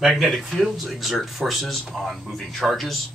Magnetic fields exert forces on moving charges.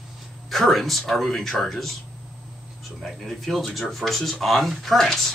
Currents are moving charges. So magnetic fields exert forces on currents.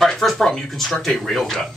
All right, first problem, you construct a rail gun,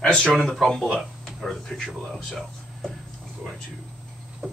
as shown in the problem below, or the picture below. So I'm going to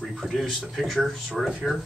reproduce the picture sort of here,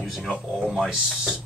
using up all my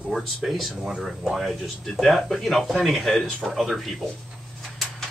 board space and wondering why I just did that. But you know, planning ahead is for other people.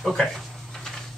Okay,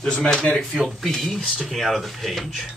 there's a magnetic field B sticking out of the page.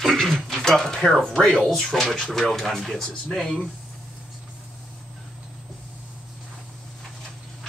You've got the pair of rails from which the railgun gets its name.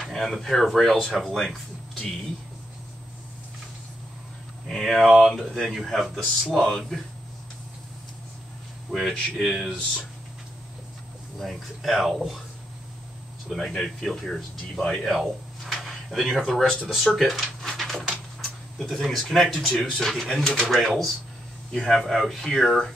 And the pair of rails have length D. And then you have the slug, which is length L. So the magnetic field here is D by L. And then you have the rest of the circuit that the thing is connected to. So at the end of the rails, you have out here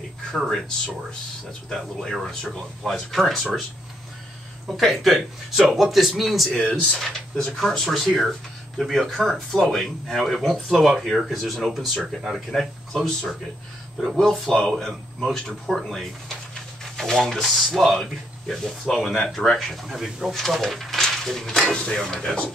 a current source. That's what that little arrow in a circle implies, a current source. Okay, good. So what this means is there's a current source here. There'll be a current flowing. Now it won't flow out here because there's an open circuit, not a connect closed circuit, but it will flow, and most importantly, along the slug, it will flow in that direction. I'm having real trouble getting this to stay on my desk.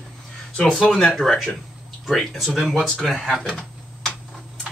So it'll flow in that direction. Great. And so then what's going to happen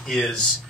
is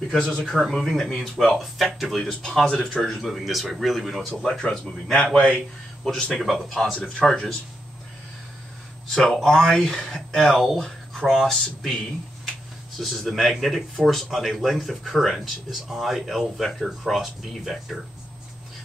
because there's a current moving, that means, well, effectively there's positive charges moving this way. Really, we know it's electrons moving that way. We'll just think about the positive charges. So I, L cross B, so this is the magnetic force on a length of current, is I, L vector cross B vector.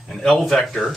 And L vector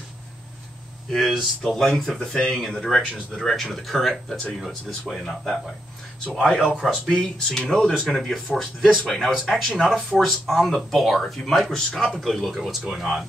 is the length of the thing and the direction is the direction of the current. That's how you know it's this way and not that way. So IL cross B, so you know there's going to be a force this way. Now it's actually not a force on the bar. If you microscopically look at what's going on,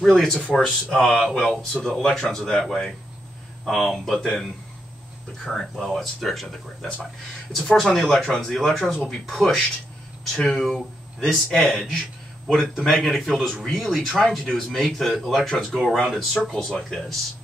really it's a force, uh, well, so the electrons are that way, um, but then the current, well, it's the direction of the current, that's fine. It's a force on the electrons. The electrons will be pushed to this edge. What it, the magnetic field is really trying to do is make the electrons go around in circles like this.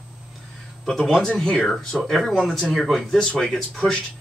But the ones in here, so everyone that's in here going this way gets pushed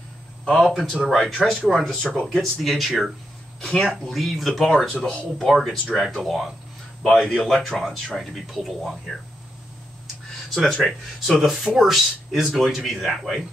up and to the right, tries to go around the circle, gets the edge here, can't leave the bar, and so the whole bar gets dragged along by the electrons trying to be pulled along here. So that's great. So the force is going to be that way.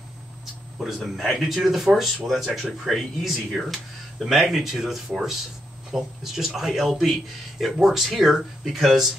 What is the magnitude of the force? Well, that's actually pretty easy here. The magnitude of the force, well, it's just ILB. It works here because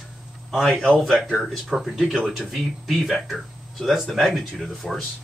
IL vector is perpendicular to VB vector. So that's the magnitude of the force.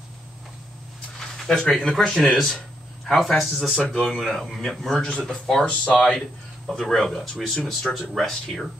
That's great. And the question is, how fast is the slug going when it merges at the far side of the railgun? So we assume it starts at rest here.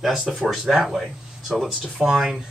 That's the force that way. So let's define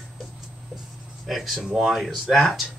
x and y as that.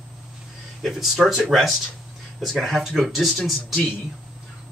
If it starts at rest, it's going to have to go distance d.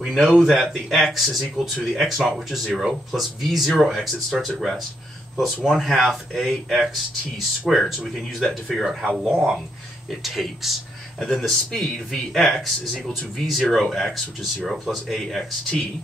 We know that the x is equal to the x naught, which is 0, plus v0x, it starts at rest, plus 1 half axt squared. So we can use that to figure out how long it takes. And then the speed, vx, is equal to v0x, which is 0, plus axt.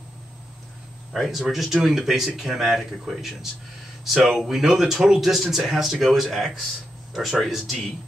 Right, so we're just doing the basic kinematic equations. So we know the total distance it has to go is x, or sorry, is d.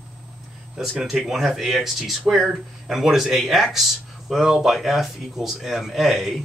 That's going to take 1 half axt squared. And what is ax? Well, by F equals ma,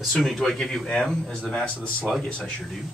assuming, do I give you m as the mass of the slug? Yes, I sure do.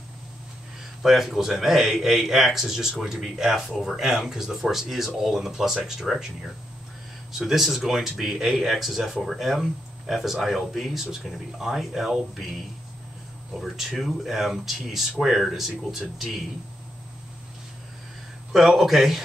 By F equals ma, ax is just going to be F over m, because the force is all in the plus x direction here. So this is going to be ax is F over m, F is ILB, so it's going to be ILB over 2mt squared is equal to d. Well, okay,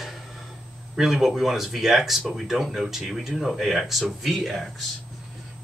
really what we want is Vx, but we don't know t, we do know Ax, so Vx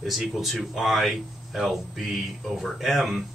is equal to ILB over m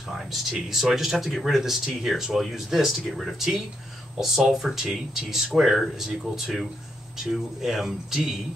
times t. So I just have to get rid of this t here. So I'll use this to get rid of t. I'll solve for t. t squared is equal to 2md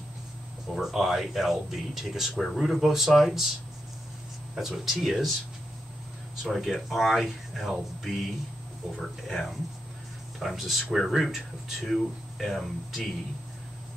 over ILB. Take a square root of both sides. That's what t is. So I get ILB over m times the square root of 2 md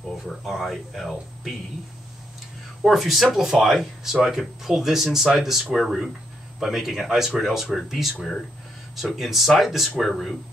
over ILB. Or if you simplify, so I could pull this inside the square root by making it i squared l squared b squared. So inside the square root,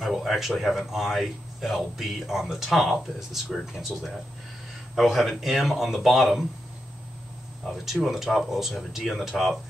I will actually have an ILB on the top, as the squared cancels that. I will have an M on the bottom. I'll have a 2 on the top. I'll also have a D on the top.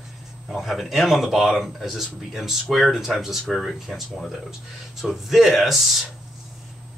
And I'll have an M on the bottom, as this would be M squared and times the square root and cancel one of those. So this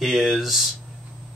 is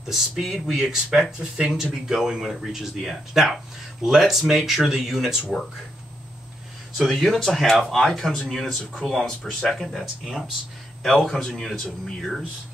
the speed we expect the thing to be going when it reaches the end. Now, let's make sure the units work. So the units I have, I comes in units of coulombs per second, that's amps. L comes in units of meters.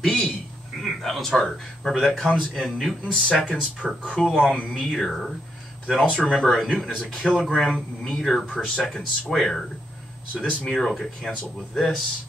B, hmm, that one's harder. Remember, that comes in newton seconds per coulomb meter. But then also remember, a newton is a kilogram meter per second squared. So this meter will get canceled with this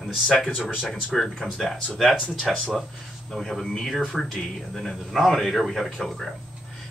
and the seconds over second squared becomes that. So that's the Tesla. Then we have a meter for D, and then in the denominator we have a kilogram.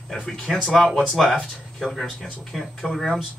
And if we cancel out what's left, kilograms cancel kilograms,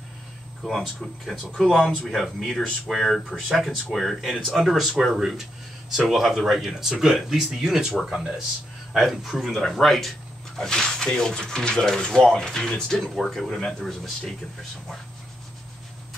coulombs cancel coulombs, we have meters squared per second squared, and it's under a square root, so we'll have the right unit. So good, at least the units work on this. I haven't proven that I'm right, I've just failed to prove that I was wrong. If the units didn't work, it would have meant there was a mistake in there somewhere.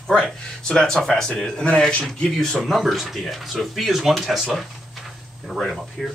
All right, so that's how fast it is. And then I actually give you some numbers at the end. So if B is one Tesla, I'm gonna write them up here.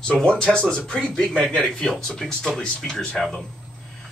So one Tesla is a pretty big magnetic field, so big stubbly speakers have them.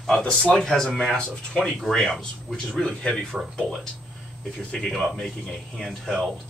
Uh, the slug has a mass of 20 grams, which is really heavy for a bullet if you're thinking about making a handheld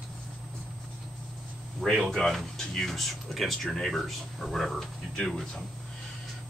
railgun to use against your neighbors or whatever you do with them.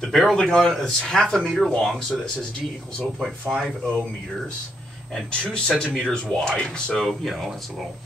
The barrel of the gun is half a meter long, so that says D equals 0.50 meters and two centimeters wide, so you know that's a little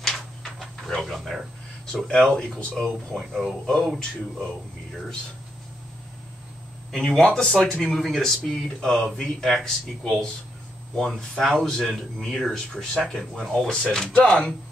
railgun there. So L equals 0.0020 meters. And you want the slug to be moving at a speed of Vx equals 1,000 meters per second when all is said and done.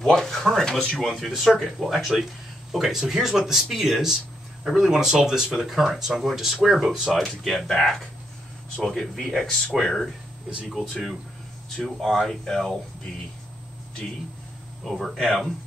What current must you run through the circuit? Well, actually, okay, so here's what the speed is. I really want to solve this for the current, so I'm going to square both sides to get back. So I'll get Vx squared is equal to 2ILBD over M.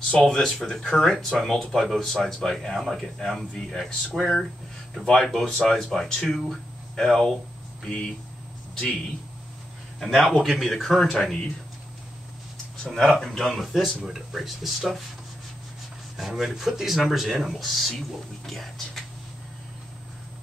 Solve this for the current, so I multiply both sides by M. I get MVX squared. Divide both sides by 2LBD. And that will give me the current I need. So now I'm done with this, I'm going to erase this stuff. And I'm going to put these numbers in and we'll see what we get.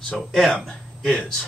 So M is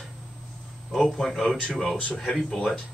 0.020, so heavy bullet,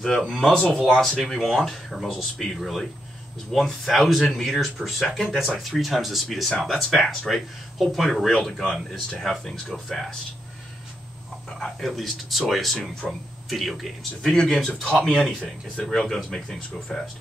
the muzzle velocity we want, or muzzle speed really, is 1,000 meters per second. That's like three times the speed of sound. That's fast, right? whole point of a rail to gun is to have things go fast. At least so I assume from video games. If video games have taught me anything, it's that railguns make things go fast.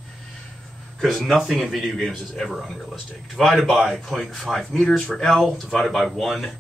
Because nothing in video games is ever unrealistic. Divided by 0.5 meters for L, divided by 1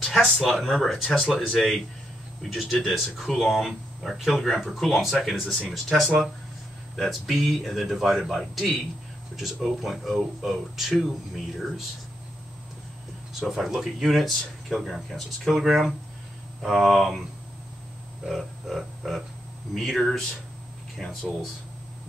Tesla, and remember a Tesla is a, we just did this, a coulomb our kilogram per coulomb second is the same as Tesla. That's B, and then divided by D, which is 0.002 meters. So if I look at units, kilogram cancels kilogram. Um, uh, uh, uh, meters cancels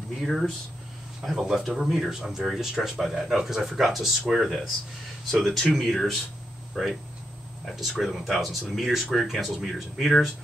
meters. I have a leftover meters. I'm very distressed by that. No, because I forgot to square this. So the two meters, right? I have to square them 1,000. So the meter squared cancels meters and meters.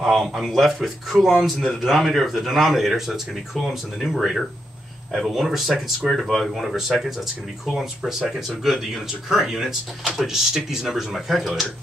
Um, I'm left with coulombs in the denominator of the denominator, so that's going to be coulombs in the numerator. I have a 1 over second squared divided by 1 over seconds. That's going to be coulombs per second. So good, the units are current units. So I just stick these numbers in my calculator.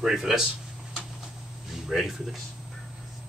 Ready for this? Are you ready for this?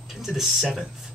10 to the 7th.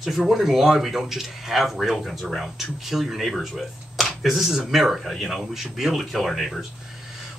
So if you're wondering why we don't just have railguns around to kill your neighbors with, because this is America, you know, we should be able to kill our neighbors.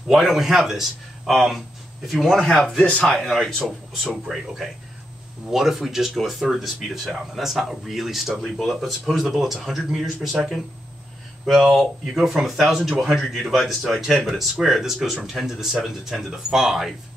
Why don't we have this? Um, if you want to have this high, and all right, so so great, okay. What if we just go a third the speed of sound? And that's not a really studly bullet, but suppose the bullet's 100 meters per second. Well, you go from 1,000 to 100, you divide this by 10, but it's squared. This goes from 10 to the 7 to 10 to the 5.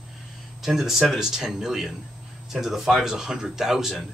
10 to the 7 is 10 million. 10 to the 5 is 100,000.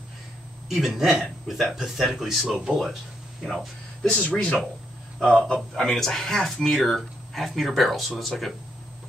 Even then, with that pathetically slow bullet, you know, this is reasonable. Uh, I mean, it's a half meter, half meter barrel, so that's like a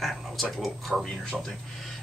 I don't know, it's like a little carbine or something,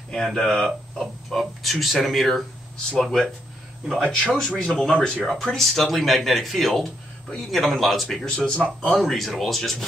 and uh, a, a, two centimeter slug width. You know, I chose reasonable numbers here. A pretty studly magnetic field, but you can get them in loudspeakers, so it's not unreasonable. It's just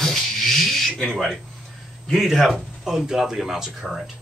anyway. You need to have ungodly amounts of current,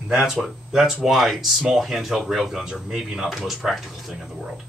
and that's what that's why small handheld railguns are maybe not the most practical thing in the world.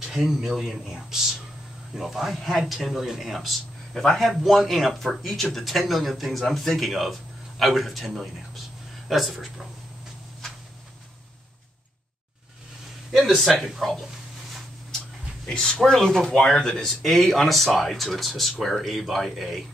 10 million amps. You know, if I had 10 million amps, If I had one amp for each of the 10 million things I'm thinking of, I would have 10 million amps. That's the first problem. In the second problem, a square loop of wire that is A on a side, so it's a square A by A,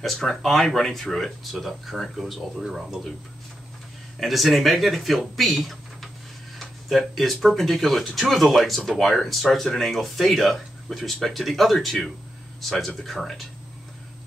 has current I running through it, so the current goes all the way around the loop, and is in a magnetic field B that is perpendicular to two of the legs of the wire and starts at an angle theta with respect to the other two sides of the current.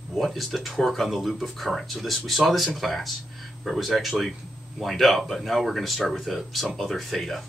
What is the torque on the loop of current? So this we saw this in class, where it was actually lined up, but now we're going to start with a, some other theta.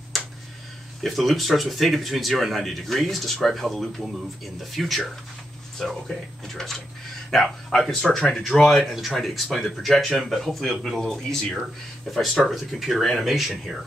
If the loop starts with theta between 0 and 90 degrees, describe how the loop will move in the future. So, okay, interesting. Now, I can start trying to draw it and trying to explain the projection, but hopefully it'll be a little easier if I start with the computer animation here.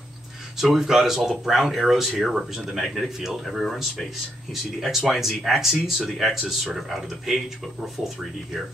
So what we've got is all the brown arrows here represent the magnetic field everywhere in space. You see the x, y, and z axes, so the x is sort of out of the page, but we're full 3D here.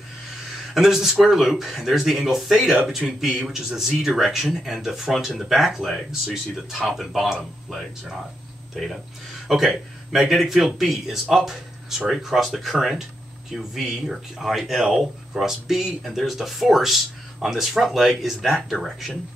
And there's the square loop, and there's the angle theta between B, which is the z direction, and the front and the back legs. So you see the top and bottom legs are not theta. Okay, magnetic field B is up, sorry, across the current, QV or IL, across B, and there's the force on this front leg is that direction.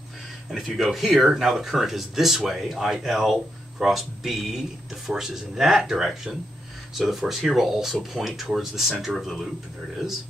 And if you go here, now the current is this way, IL cross B, the force is in that direction. So the force here will also point towards the center of the loop, and there it is.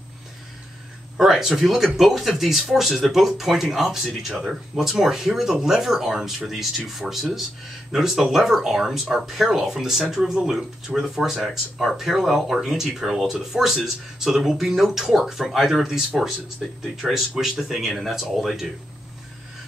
All right, so if you look at both of these forces, they're both pointing opposite each other. What's more, here are the lever arms for these two forces. Notice the lever arms are parallel from the center of the loop to where the force acts, are parallel or anti-parallel to the forces, so there will be no torque from either of these forces. They, they try to squish the thing in, and that's all they do.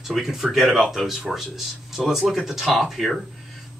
So we can forget about those forces. So let's look at the top here.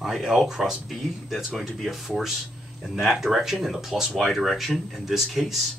IL cross B, that's going to be a force in that direction, in the plus Y direction in this case.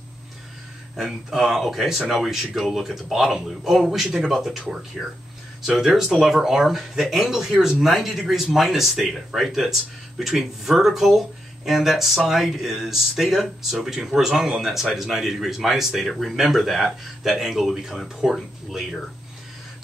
And uh, okay, so now we should go look at the bottom loop. Oh, we should think about the torque here. So there's the lever arm. The angle here is 90 degrees minus theta, right? That's between vertical and that side is theta. So between horizontal and that side is 90 degrees minus theta. Remember that. That angle will become important later.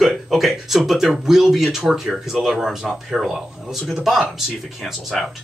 Good. Okay, so but there will be a torque here because the lever arm is not parallel. And let's look at the bottom, see if it cancels out.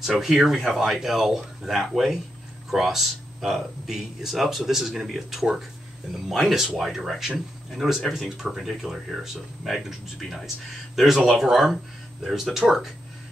So here we have IL that way, cross uh, B is up, so this is going to be a torque in the minus y direction. And notice everything's perpendicular here, so magnitudes would be nice. There's a lever arm, there's the torque.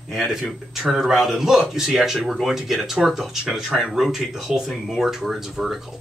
And if you turn it around and look, you see actually we're going to get a torque that's going to try and rotate the whole thing more towards vertical.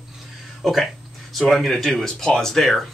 Okay, so what I'm going to do is pause there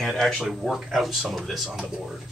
and actually work out some of this on the board.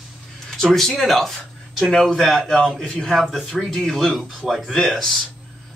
So we've seen enough to know that um, if you have the 3D loop like this,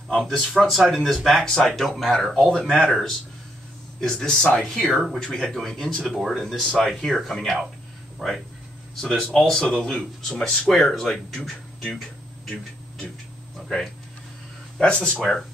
um, this front side and this back side don't matter. All that matters is this side here, which we had going into the board, and this side here coming out, right? So there's also the loop. So my square is like doot, doot, doot, doot, okay? That's the square.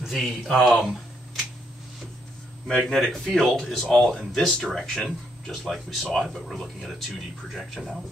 The um, magnetic field is all in this direction, just like we saw it, but we're looking at a 2D projection now.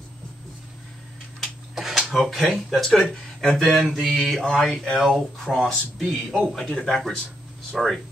Okay, that's good. And then the IL cross B. Oh, I did it backwards. Sorry.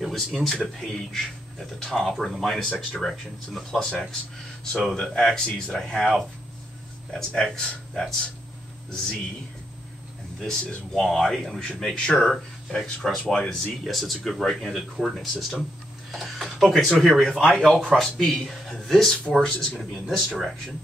It was into the page at the top, or in the minus x direction. It's in the plus x. So the axes that I have, that's x, that's z, this is y. And we should make sure x cross y is z. Yes, it's a good right-handed coordinate system. Okay, so here we have IL cross B. This force is going to be in this direction.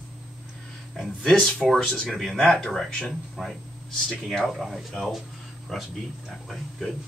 And this force is going to be in that direction, right? Sticking out, IL cross B, that way, good.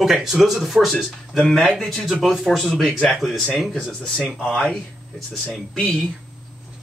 Okay, so those are the forces. The magnitudes of both forces will be exactly the same because it's the same I, it's the same B,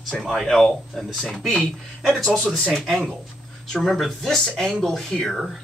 same IL, and the same B, and it's also the same angle. So remember, this angle here,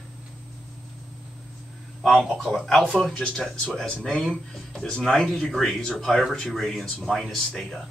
um, I'll call it alpha, just to, so it has a name, is 90 degrees, or pi over 2 radians minus theta.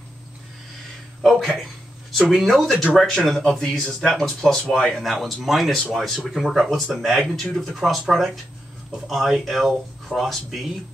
Okay, so we know the direction of these is that one's plus y and that one's minus y, so we can work out what's the magnitude of the cross product of IL cross B.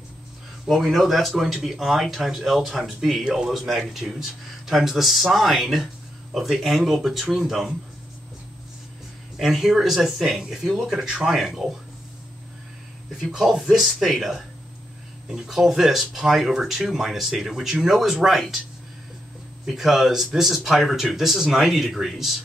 Well, we know that's going to be I times L times B, all those magnitudes, times the sine of the angle between them. And here is a thing. If you look at a triangle, if you call this theta, and you call this pi over 2 minus theta, which you know is right, because this is pi over 2. This is 90 degrees.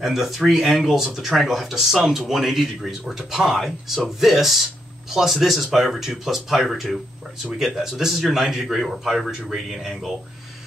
and the three angles of the triangle have to sum to 180 degrees or to pi. So this plus this is pi over 2 plus pi over 2, right? So we get that. So this is your 90 degree or pi over 2 radian angle.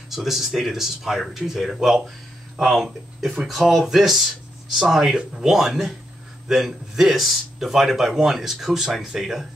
So this is theta, this is pi over 2 theta. Well, um, if we call this side 1, then this divided by 1 is cosine theta.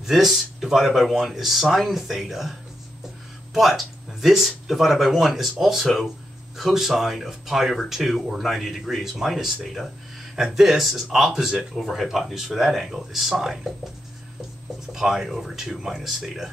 This divided by 1 is sine theta. But this divided by 1 is also cosine of pi over 2, or 90 degrees, minus theta. And this is opposite over hypotenuse for that angle, is sine of pi over 2 minus theta.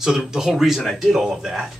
So the, the whole reason I did all of that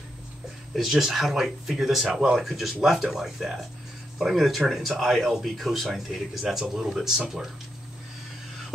is just how do I figure this out? Well, I could just left it like that, but I'm going to turn it into ILB cosine theta because that's a little bit simpler.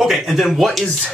Okay, and then what is,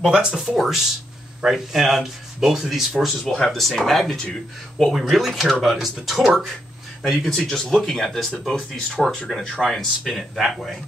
well, that's the force, right? And both of these forces will have the same magnitude. What we really care about is the torque. Now you can see just looking at this that both these torques are going to try and spin it that way.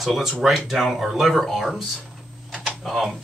So let's write down our lever arms um,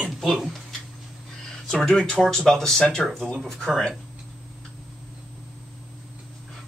in blue. So we're doing torques about the center of the loop of current.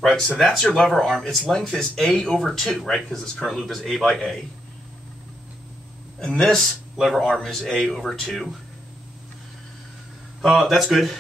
Right, so that's your lever arm. Its length is A over 2, right, because this current loop is A by A. And this lever arm is A over 2. Uh, that's good.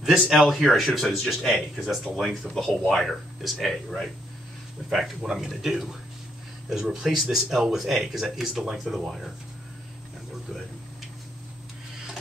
This L here, I should have said, is just A, because that's the length of the whole wire, is A, right? In fact, what I'm going to do is replace this L with A, because that is the length of the wire. And we're good.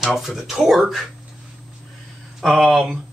Now for the torque, um,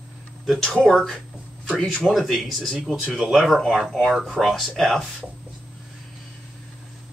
the torque for each one of these is equal to the lever arm R cross F.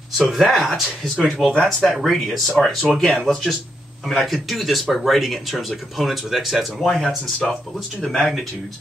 So that is going to, well, that's that radius. All right, so again, let's just I mean, I could do this by writing it in terms of components with x hats and y hats and stuff, but let's do the magnitudes.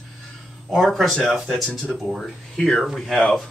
R cross F, that's into the board. Here we have,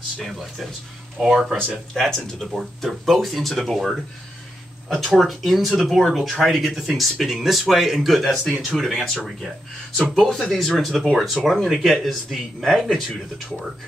stand like this, R cross F, that's into the board. They're both into the board. A torque into the board will try to get the thing spinning this way, and good, that's the intuitive answer we get. So both of these are into the board. So what I'm going to get is the magnitude of the torque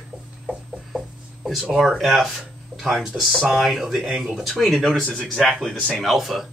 is RF times the sine of the angle between, and notice it's exactly the same alpha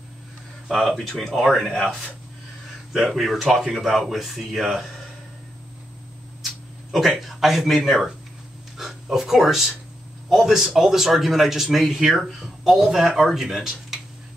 uh, between R and F that we were talking about with the. Uh... Okay, I have made an error. Of course, all this all this argument I just made here, all that argument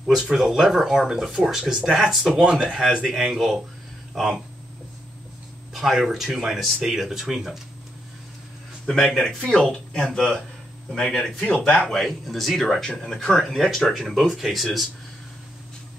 was for the lever arm and the force because that's the one that has the angle um, pi over 2 minus theta between them. The magnetic field and the, the magnetic field that way in the z direction and the current in the x direction in both cases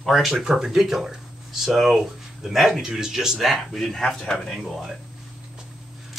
are actually perpendicular. So the magnitude is just that. We didn't have to have an angle on it.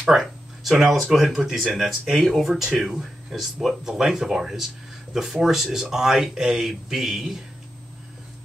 All right, so now let's go ahead and put these in. That's A over 2 is what the length of R is. The force is IAB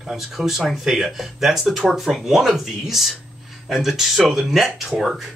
times cosine theta. That's the torque from one of these. And the, so the net torque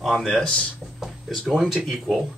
on this is going to equal,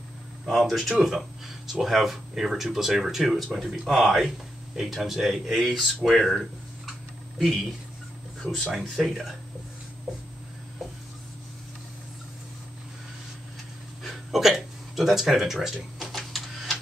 um, there's two of them. So we'll have A over 2 plus A over 2. It's going to be I a times a, a squared b cosine theta. Okay, so that's kind of interesting.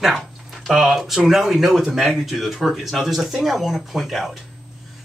Now, uh, so now we know what the magnitude of the torque is. Now there's a thing I want to point out,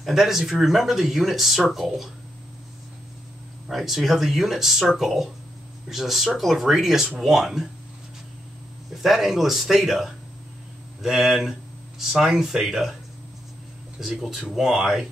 and that is if you remember the unit circle, right, so you have the unit circle, which is a circle of radius 1. If that angle is theta, then sine theta is equal to y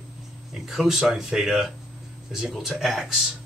and cosine theta is equal to x.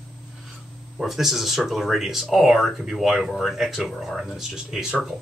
Or if this is a circle of radius r, it could be y over r and x over r, and then it's just a circle.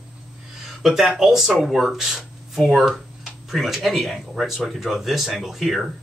But that also works for pretty much any angle, right? So I could draw this angle here,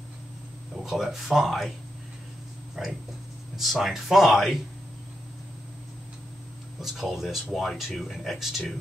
and we'll call that phi, right? And sine phi, let's call this y2 and x2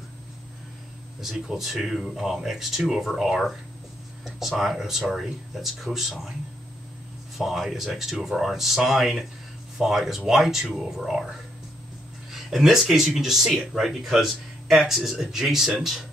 is equal to um, x2 over r, sine, oh, sorry, that's cosine. Phi is x2 over r, and sine phi is y2 over r. In this case, you can just see it, right? Because x is adjacent.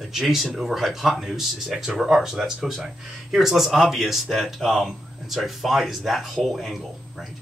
Adjacent over hypotenuse is x over r, so that's cosine. Here it's less obvious that, um, and sorry, phi is that whole angle, right?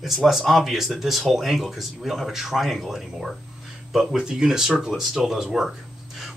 It's less obvious that this whole angle, because we don't have a triangle anymore, but with the unit circle it still does work.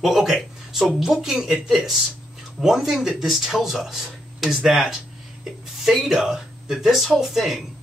Well, okay, so looking at this, one thing that this tells us is that theta, that this whole thing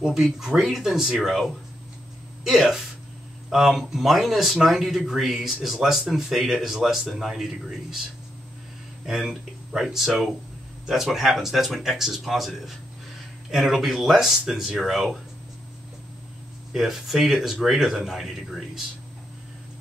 will be greater than zero if um, minus 90 degrees is less than theta is less than 90 degrees. And, right, so that's what happens. That's when x is positive. And it'll be less than 0 if theta is greater than 90 degrees,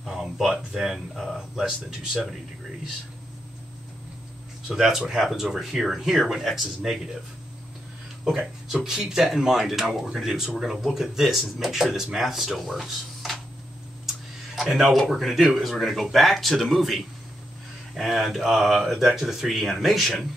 um, but then uh, less than 270 degrees. So that's what happens over here and here when x is negative. Okay, so keep that in mind, and now what we're going to do, so we're going to look at this and make sure this math still works. And now what we're going to do is we're going to go back to the movie, and uh, back to the 3D animation,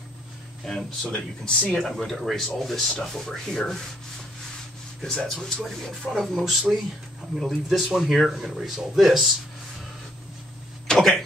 and so that you can see it, I'm going to erase all this stuff over here, because that's what it's going to be in front of mostly. I'm going to leave this one here, I'm going to erase all this. Okay,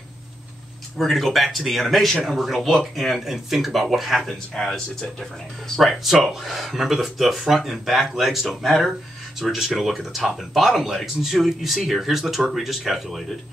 we're going to go back to the animation and we're going to look and, and think about what happens as it's at different angles. Right, so remember the, the front and back legs don't matter. So we're just going to look at the top and bottom legs. And so you see here, here's the torque we just calculated.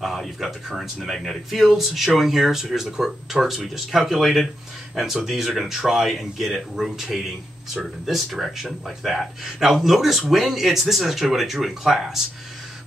Uh, you've got the currents and the magnetic fields showing here. So here's the torques we just calculated. And so these are going to try and get it rotating sort of in this direction, like that. Now notice when it's, this is actually what I drew in class.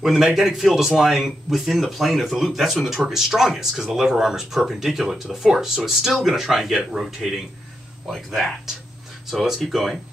When the magnetic field is lying within the plane of the loop, that's when the torque is strongest because the lever arm is perpendicular to the force. So it's still going to try and get rotating like that. So let's keep going.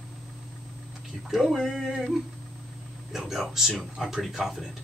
Keep going. It'll go soon. I'm pretty confident.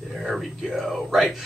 There we go. Right.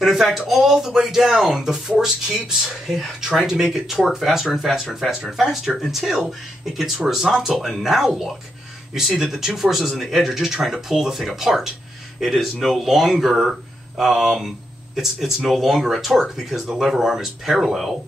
And in fact, all the way down, the force keeps eh, trying to make it torque faster and faster and faster and faster until it gets horizontal. And now look, you see that the two forces on the edge are just trying to pull the thing apart it is no longer um, it's it's no longer a torque because the lever arm is parallel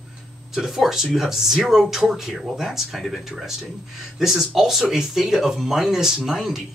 to the force. So you have zero torque here. Well, that's kind of interesting. This is also a theta of minus 90.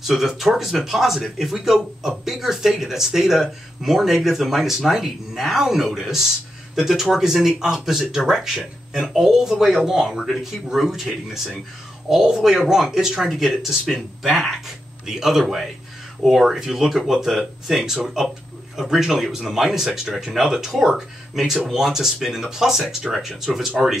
So the torque has been positive. If we go a bigger theta, that's theta more negative than minus 90, now notice that the torque is in the opposite direction. And all the way along, we're going to keep rotating this thing, all the way along, it's trying to get it to spin back the other way. Or if you look at what the thing, so up originally it was in the minus x direction, now the torque makes it want to spin in the plus x direction. So if it's already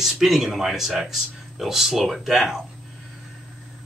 spinning in the minus x, it'll slow it down.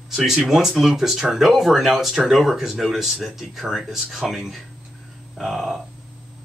So you see once the loop is turned over, and now it's turned over because notice that the current is coming, uh,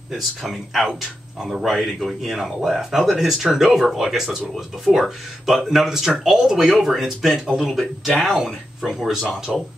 is coming out on the right and going in on the left. Now that it has turned over, well I guess that's what it was before, but now that it's turned all the way over and it's bent a little bit down from horizontal,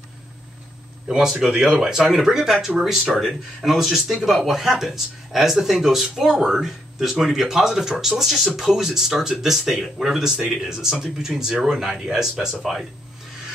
it wants to go the other way. So I'm going to bring it back to where we started, and let's just think about what happens. As the thing goes forward, there's going to be a positive torque. So let's just suppose it starts at this theta, whatever this theta is. It's something between 0 and 90 as specified.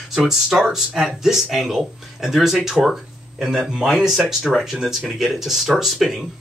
So it starts at this angle, and there is a torque in that minus x direction that's going to get it to start spinning.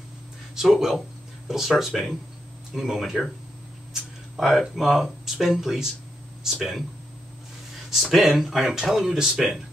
So it will. It'll start spinning any moment here. Uh, uh, spin, please. Spin. Spin, I am telling you to spin.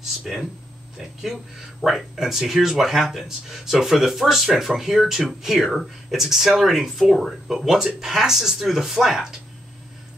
Spin, Thank you. Right, and see, here's what happens. So for the first spin from here to here, it's accelerating forward. But once it passes through the flat,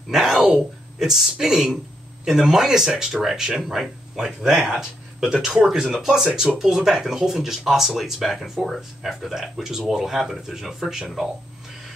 now it's spinning in the minus x direction, right, like that, but the torque is in the plus x, so it pulls it back, and the whole thing just oscillates back and forth after that, which is what will happen if there's no friction at all.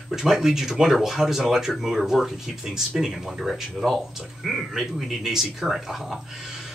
Which might lead you to wonder, well, how does an electric motor work and keep things spinning in one direction at all? It's like, hmm, maybe we need an AC current, aha.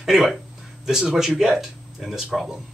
Anyway, this is what you get in this problem.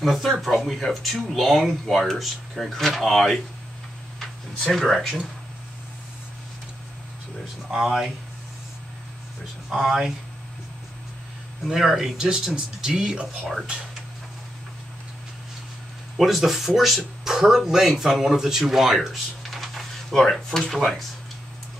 In the third problem, we have two long wires carrying current I in the same direction. So there's an I, there's an I, and they are a distance d apart. What is the force per length on one of the two wires? Well, all right, force per length.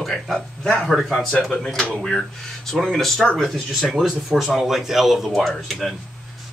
Okay, not that hard a concept, but maybe a little weird. So what I'm going to start with is just saying, what is the force on a length L of the wires? And then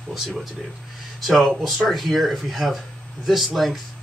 we'll see what to do. So we'll start here. If we have this length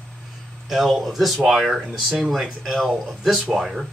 L of this wire and the same length L of this wire,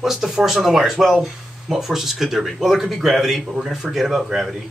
what's the force on the wires? Well, what forces could there be? Well, there could be gravity, but we're going to forget about gravity.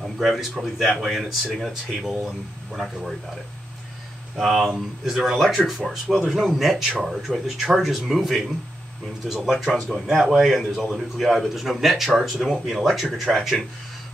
Um, gravity's probably that way and it's sitting on a table and we're not going to worry about it. Um, is there an electric force? Well, there's no net charge, right? There's charges moving. I mean, there's electrons going that way and there's all the nuclei, but there's no net charge, so there won't be an electric attraction.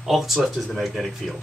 All that's left is the magnetic field.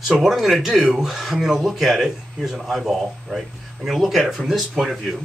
So what I'm going to do, I'm going to look at it, here's an eyeball, right? I'm going to look at it from this point of view,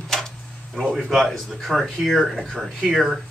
and what we've got is the current here and a current here,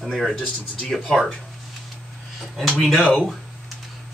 and they are a distance d apart. And we know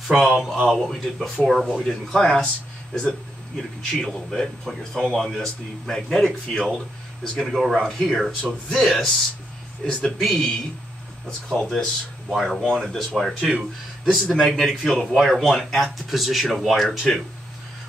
from uh, what we did before, what we did in class, is that you can cheat a little bit and point your thumb along this. The magnetic field is going to go around here. So this is the B, let's call this wire 1 and this wire 2. This is the magnetic field of wire 1 at the position of wire 2.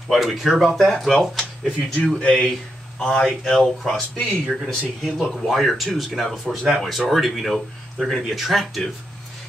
Why do we care about that? Well, if you do a IL cross B, you're going to see, hey, look, wire 2 is going to have a force that way. So already we know they're going to be attractive.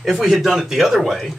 If we had done it the other way,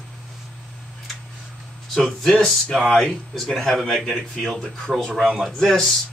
so this guy is going to have a magnetic field that curls around like this.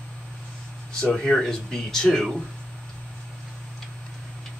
So here is B2.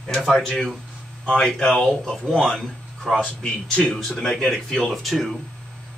And if I do IL of 1 cross B2, so the magnetic field of 2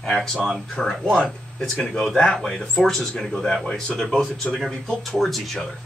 acts on current 1, it's going to go that way. The force is going to go that way. So they're both so they're going to be pulled towards each other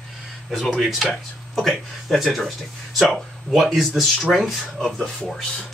is what we expect. Okay, that's interesting. So, what is the strength of the force?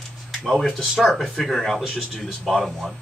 Well, we have to start by figuring out, let's just do this bottom one.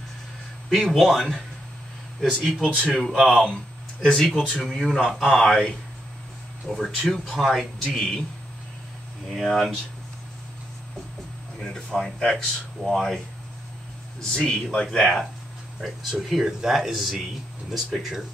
B1 is equal to um, is equal to mu naught I over 2 pi d and I'm going to define x, y, z like that. Right? So here, that is z in this picture,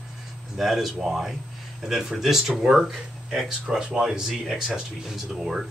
and that is y. And then for this to work, x cross y is z, x has to be into the board.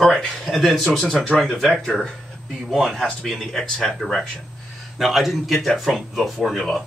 All right, and then so since I'm drawing the vector, b1 has to be in the x hat direction. Now I didn't get that from the formula,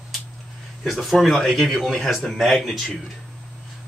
because the formula I gave you only has the magnitude.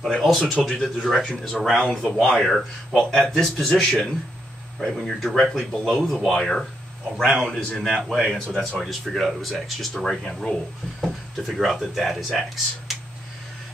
But I also told you that the direction is around the wire. Well, at this position, right, when you're directly below the wire, around is in that way, and so that's how I just figured out it was x, just the right-hand rule to figure out that that is x.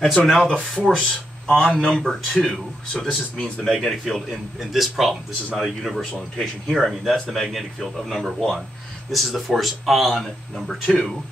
And so now the force on number two, so this is, means the magnetic field in, in this problem. This is not a universal notation here. I mean, that's the magnetic field of number one. This is the force on number two,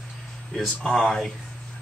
is I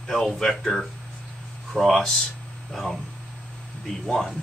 L vector cross um, B1.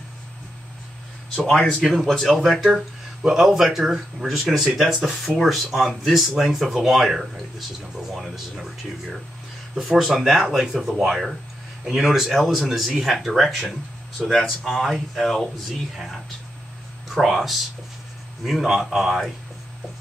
So I is given, what's L vector? Well, L vector, we're just going to say that's the force on this length of the wire. Right? This is number one and this is number two here. The force on that length of the wire and you notice L is in the z hat direction, so that's I L z hat cross mu naught I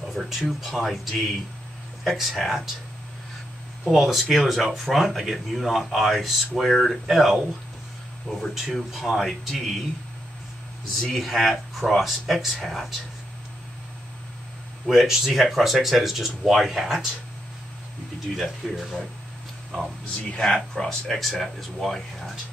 over 2 pi d x hat. Pull all the scalars out front, I get mu naught I squared L over 2 pi d z hat cross x hat, which z hat cross x hat is just y hat. You could do that here, right? Um, z hat cross x hat is y hat.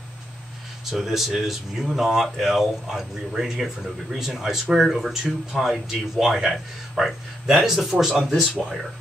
So this is mu naught L, I'm rearranging it for no good reason, I squared over 2 pi dy hat. All right, that is the force on this wire.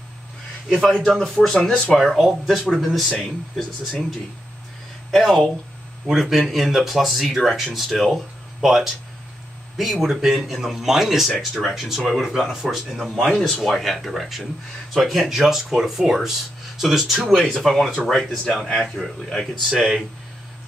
If I had done the force on this wire, all this would have been the same, because it's the same d. L would have been in the plus z direction still, but B would have been in the minus x direction, so I would have gotten a force in the minus y hat direction. So I can't just quote a force. So there's two ways if I wanted to write this down accurately. I could say,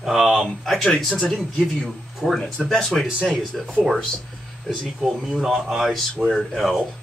um, actually, since I didn't give you coordinates, the best way to say is that force is equal mu naught I squared L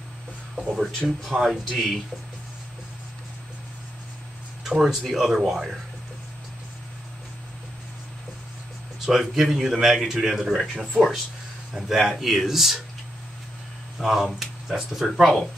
over 2 pi d towards the other wire. So I've given you the magnitude and the direction of force. And that is, um, that's the third problem.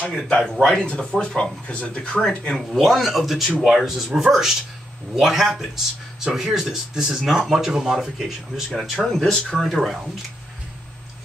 I'm going to dive right into the fourth problem because the current in one of the two wires is reversed. What happens? So here's this. This is not much of a modification. I'm just going to turn this current around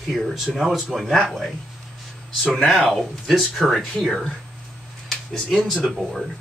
here. So now it's going that way. So now this current here is into the board.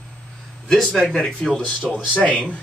This magnetic field is still the same,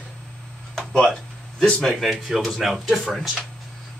but this magnetic field is now different,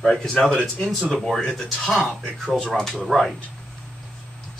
right? Because now that it's into the board, at the top, it curls around to the right.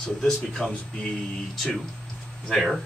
So this becomes B2 there.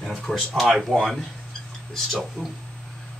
And of course I1 is still, ooh,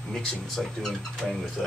mixing, it's like doing, playing with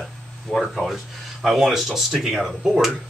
watercolors. I1 is still sticking out of the board.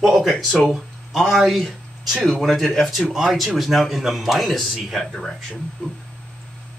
Well, okay, so I2, when I did F2, I2 is now in the minus Z hat direction. Ooh,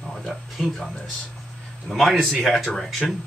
oh, I got pink on this. In the minus Z hat direction.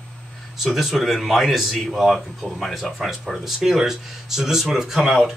So this would have been minus Z, well, I can pull the minus out front as part of the scalars. So this would have come out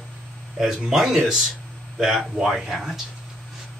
as minus that y hat,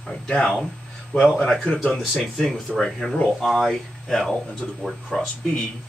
right down, Well, and I could have done the same thing with the right hand rule. I, L, into the board cross B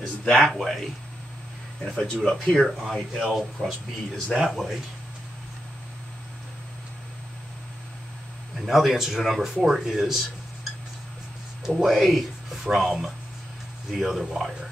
is that way. And if I do it up here, I, L cross B is that way. And now the answer to number four is away from the other wire.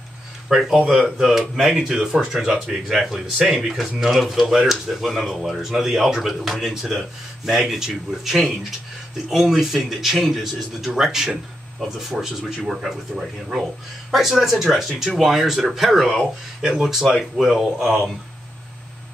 Right, all the, the magnitude of the force turns out to be exactly the same because none of the letters that, well, none of the letters, none of the algebra that went into the magnitude would have changed. The only thing that changes is the direction of the forces which you work out with the right hand rule. Right, so that's interesting. Two wires that are parallel, it looks like will um,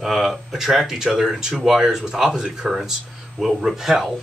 uh, attract each other, and two wires with opposite currents will repel.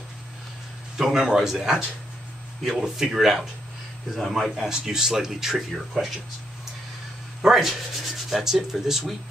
Don't memorize that. Be able to figure it out because I might ask you slightly trickier questions. All right, that's it for this week.